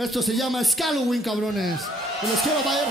Esto se llama Scalloween, cabrones. Y los quiero ver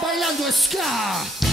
bailando Ska.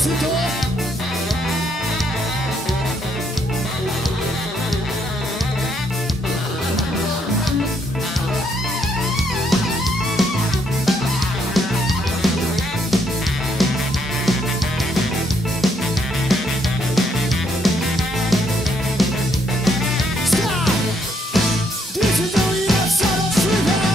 ressuscitou.